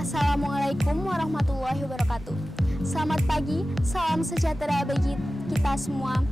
Assalamualaikum warahmatullahi wabarakatuh. Selamat pagi, salam sejahtera bagi kita semua.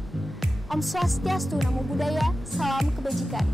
Om Swastiastu, Namo Buddhaya, salam kebajikan.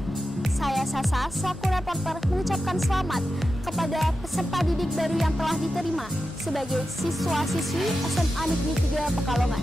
Saya Sasa, selaku reporter mengucapkan selamat kepada peserta didik baru yang telah diterima sebagai siswa-siswi SMA Negeri 3 Pekalongan.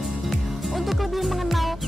Untuk lebih mengenal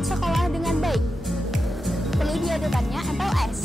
sekolah dengan baik, perlu diadakannya MPLS.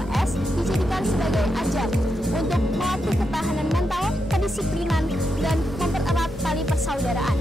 MPLS dijadikan sebagai ajang untuk melatih ketahanan mental, kedisiplinan, dan mempererat tali persaudaraan.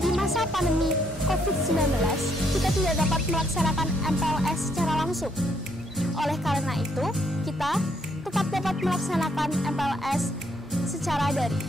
Di masa pandemi COVID-19, kita tidak dapat melaksanakan MPLS secara langsung. Oleh karena itu, kita tetap dapat melaksanakan MPLS secara daring.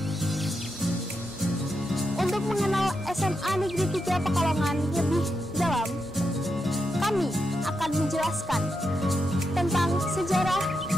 Untuk mengenal SMA Negeri 3 Pekalongan lebih dalam, kami akan menjelaskan tentang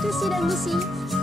visi dan misi,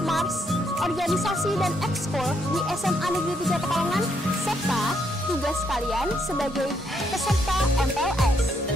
Mars, organisasi dan ekskul di SMA Negeri 3 Pekalongan, serta tugas kalian sebagai peserta MPLS.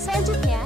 Selanjutnya,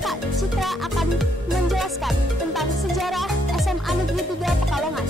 Kak Citra akan menjelaskan tentang sejarah SMA Negeri 3 Pekalongan.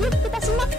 Yuk kita simak!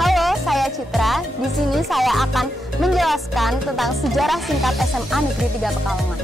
Halo, saya Citra. Di sini saya akan menjelaskan tentang sejarah singkat SMA Negeri 3 Pekalongan.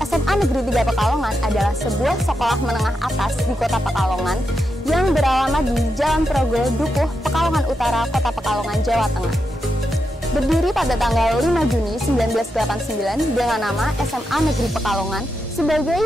SMA Negeri 3 Pekalongan adalah sebuah sekolah menengah atas di Kota Pekalongan yang beralamat di Jalan Progo, Dukuh, Pekalongan Utara, Kota Pekalongan, Jawa Tengah. Berdiri pada tanggal 5 Juni 1989 dengan nama SMA Negeri Pekalongan sebagai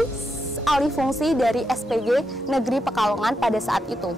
alih fungsi dari SPG Negeri Pekalongan pada saat itu.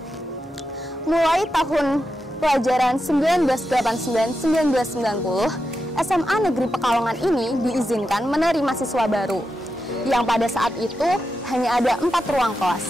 Mulai tahun pelajaran 1989-1990, SMA Negeri Pekalongan ini diizinkan menerima siswa baru, yang pada saat itu hanya ada empat ruang kelas.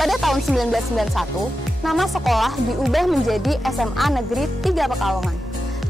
Pada tahun 1991, nama sekolah diubah menjadi SMA Negeri 3 Pekalongan.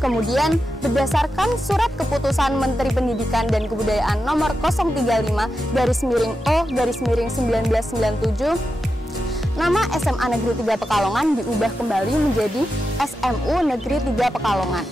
Kemudian, berdasarkan surat keputusan Menteri Pendidikan dan Kebudayaan nomor 035 garis miring O garis miring 1997 Nama SMA Negeri 3 Pekalongan diubah kembali menjadi SMU Negeri 3 Pekalongan.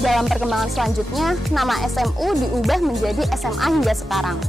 Dalam perkembangan selanjutnya, nama SMU diubah menjadi SMA hingga sekarang.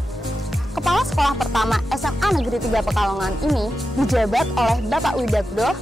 Kepala sekolah pertama SMA Negeri 3 Pekalongan ini dijabat oleh Bapak Widakdo,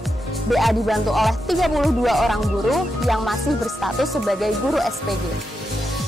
BA dibantu oleh 32 orang guru yang masih berstatus sebagai guru SPG.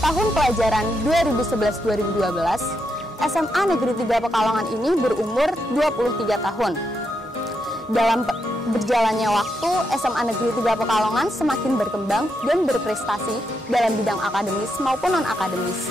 Tahun pelajaran 2011-2012, SMA Negeri 3 Pekalongan ini berumur 23 tahun dalam berjalannya waktu, SMA Negeri 3 Pekalongan semakin berkembang dan berprestasi dalam bidang akademis maupun non-akademis.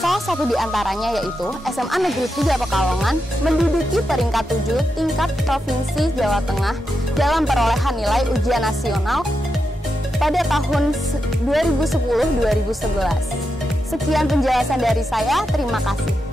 Salah satu di antaranya yaitu SMA Negeri 3 Pekalongan menduduki peringkat 7 tingkat Provinsi Jawa Tengah dalam perolehan nilai ujian nasional pada tahun 2010-2011. Sekian penjelasan dari saya, terima kasih.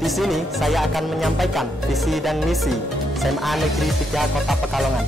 Di sini saya akan menyampaikan visi dan misi SMA Negeri 3 Kota Pekalongan.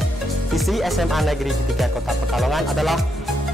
Visi SMA Negeri 3 Kota Pekalongan adalah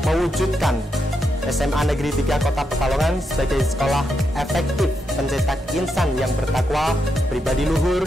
mewujudkan SMA Negeri 3 Kota Pekalongan sebagai sekolah efektif pencetak insan yang bertakwa, pribadi luhur,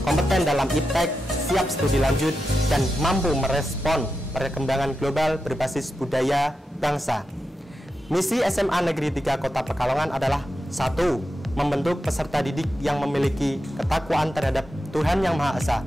kompeten dalam iptek, siap studi lanjut, dan mampu merespon perkembangan global berbasis budaya bangsa. Misi SMA Negeri 3 Kota Pekalongan adalah satu, membentuk peserta didik yang memiliki ketakwaan terhadap Tuhan Yang Maha Esa.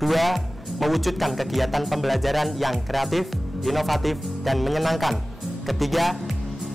Dua, mewujudkan kegiatan pembelajaran yang kreatif, inovatif, dan menyenangkan. Ketiga,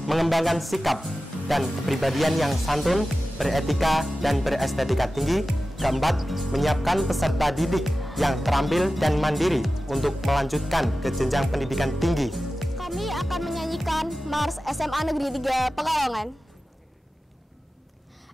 mengembangkan sikap dan kepribadian yang santun, beretika, dan berestetika tinggi. Keempat, menyiapkan peserta didik yang terampil dan mandiri untuk melanjutkan ke jenjang pendidikan tinggi. Kami akan menyanyikan Mars SMA Negeri 3 Pekalongan.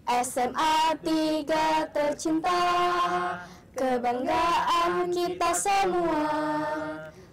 SMA 3 tercinta. Kebanggaan kita semua.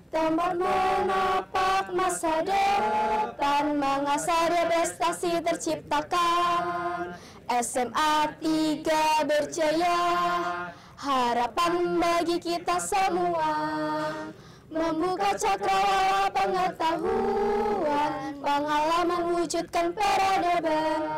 Tempat menapak masa depan Mengasah prestasi terciptakan. SMA 3 berjaya. Harapan bagi kita semua Membuka cakrawala pengetahuan Pengalaman wujudkan peradaban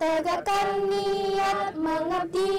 Tegakkan niat mengabdi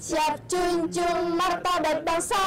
Siap junjung martabat bangsa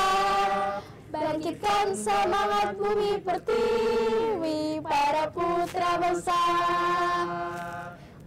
Bangkitkan semangat bumi pertiwi Para putra bangsa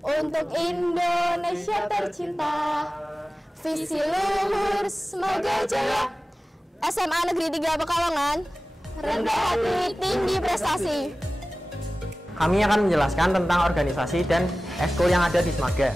untuk Indonesia tercinta. Visi luhur semoga jaya. SMA Negeri 3 Pekalongan, rendah hati, tinggi prestasi. Kami akan menjelaskan tentang organisasi dan ekskul yang ada di Semaga.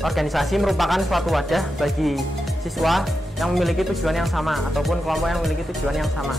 Organisasi merupakan suatu wadah bagi siswa yang memiliki tujuan yang sama ataupun kelompok yang memiliki tujuan yang sama.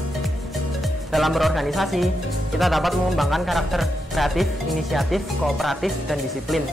Dalam berorganisasi, kita dapat mengembangkan karakter kreatif, inisiatif, kooperatif, dan disiplin.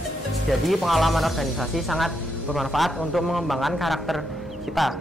Jadi pengalaman organisasi sangat bermanfaat untuk mengembangkan karakter kita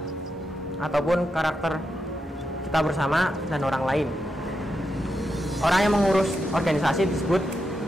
ataupun karakter kita bersama dan orang lain. Orang yang mengurus organisasi disebut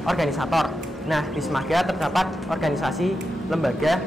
organisator. Nah, di Semaga terdapat organisasi, lembaga,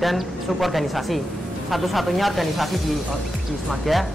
dan suborganisasi. Satu-satunya organisasi di, di Semaga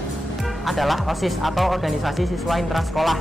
adalah OSIS atau organisasi siswa intrasekolah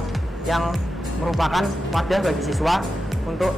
yang merupakan wadah bagi siswa untuk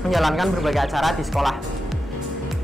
menjalankan berbagai acara di sekolah.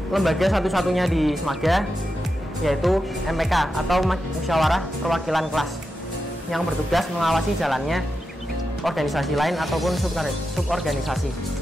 Lembaga satu-satunya di Semaga yaitu MPK atau Musyawarah Perwakilan Kelas yang bertugas mengawasi jalannya organisasi lain ataupun suborganisasi.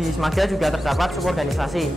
Di Semaga juga terdapat suborganisasi.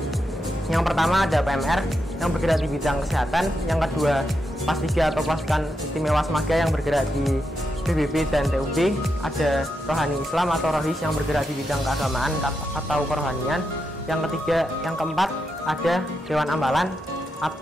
Yang pertama ada PMR yang bergerak di bidang kesehatan, yang kedua PAS 3 atau pasukan istimewa Semaga yang bergerak di BBB dan TUB, ada Rohani Islam atau Rohis yang bergerak di bidang keagamaan atau kerohanian, yang ketiga, yang keempat ada Dewan Ambalan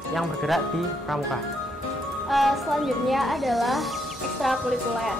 yang bergerak di Pramuka. Uh, selanjutnya adalah ekstrakurikuler.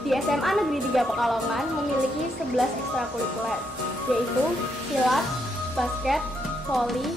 Di SMA Negeri 3 Pekalongan memiliki 11 ekstrakurikuler, yaitu silat, basket, voli,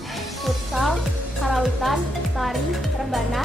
futsal, karawitan, tari, rebana,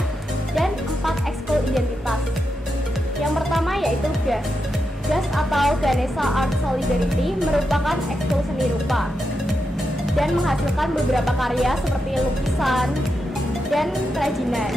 dan empat ekskul identitas. Yang pertama yaitu GAS. GAS atau Ganesha Art Solidarity merupakan ekskul seni rupa dan menghasilkan beberapa karya seperti lukisan dan kerajinan.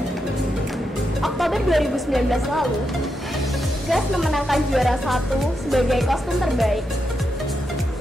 Oktober 2019 lalu, Gas memenangkan juara satu sebagai kostum terbaik.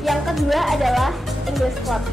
Yang kedua adalah English Club.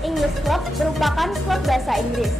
English Club merupakan klub bahasa Inggris.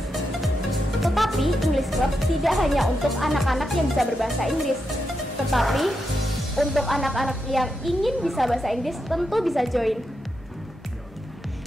Tetapi English Club tidak hanya untuk anak-anak yang bisa berbahasa Inggris, tetapi untuk anak-anak yang ingin bisa bahasa Inggris tentu bisa join.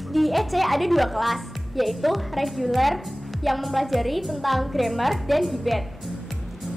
Di EC ada dua kelas, yaitu regular yang mempelajari tentang grammar dan debate.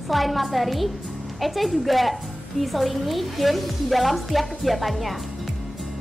Selain materi, EC juga diselingi game di dalam setiap kegiatannya.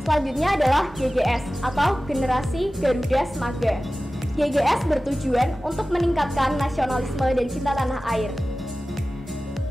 Selanjutnya adalah GGS atau Generasi Garuda Semaga. GGS bertujuan untuk meningkatkan nasionalisme dan cinta tanah air.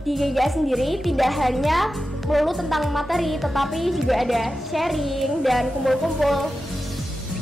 Di GGS sendiri tidak hanya melulu tentang materi, tetapi juga ada sharing dan kumpul-kumpul.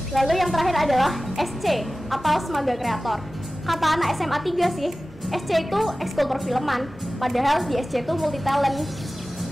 Lalu yang terakhir adalah SC atau Semaga Kreator. Kata anak SMA 3 sih, SC itu ekskul perfilman padahal di SC itu multi talent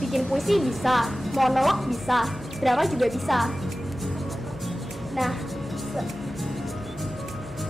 bikin puisi bisa monolog bisa drama juga bisa. Nah se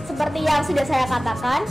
seperti yang sudah saya katakan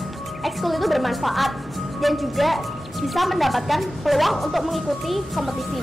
ekskul itu bermanfaat dan juga bisa mendapatkan peluang untuk mengikuti kompetisi.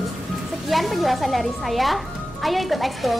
Sekian penjelasan dari saya. Ayo ikut ekskul.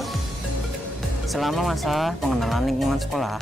Selama masa pengenalan lingkungan sekolah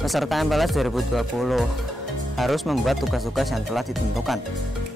peserta MPLS 2020 harus membuat tugas-tugas yang telah ditentukan,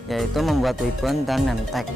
yaitu membuat ribbon dan tag.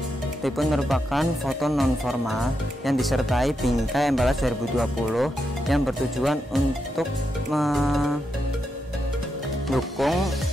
Ribbon merupakan foto non-formal yang disertai bingkai embalas 2020 yang bertujuan untuk mendukung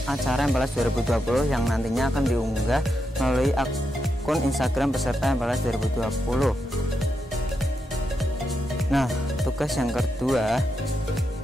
acara embalas 2020 yang nantinya akan diunggah melalui akun Instagram peserta embalas 2020. Nah, tugas yang kedua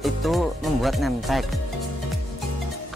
itu membuat name tag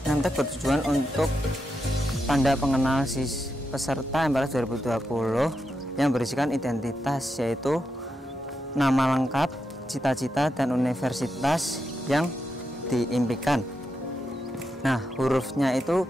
Nemtek bertujuan untuk tanda pengenal si peserta MPLS 2020 yang berisikan identitas yaitu nama lengkap, cita-cita dan universitas yang diimpikan. Nah, hurufnya itu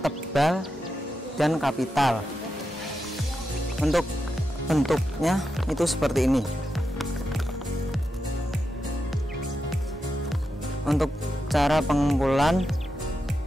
tebal dan kapital. Untuk bentuknya itu seperti ini. Untuk cara pengumpulan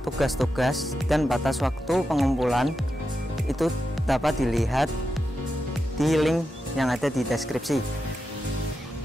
tugas-tugas dan batas waktu pengumpulan itu dapat dilihat di link yang ada di deskripsi.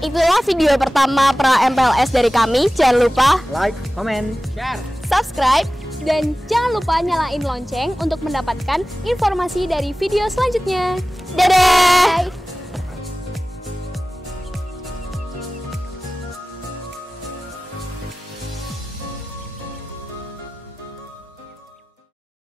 Itulah video pertama pra MPLS dari kami. Jangan lupa like, comment, share, subscribe, dan jangan lupa nyalain lonceng untuk mendapatkan informasi dari video selanjutnya. Dadah!